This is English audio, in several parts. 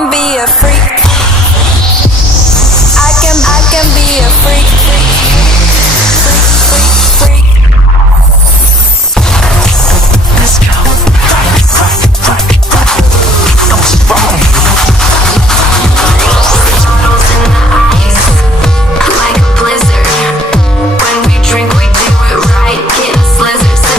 can be a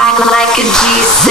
rock like a G6.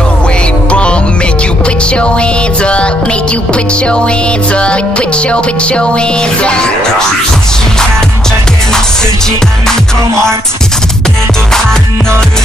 808 bump, make you put your hands up, make you put your hands up, put your put your hands up. 난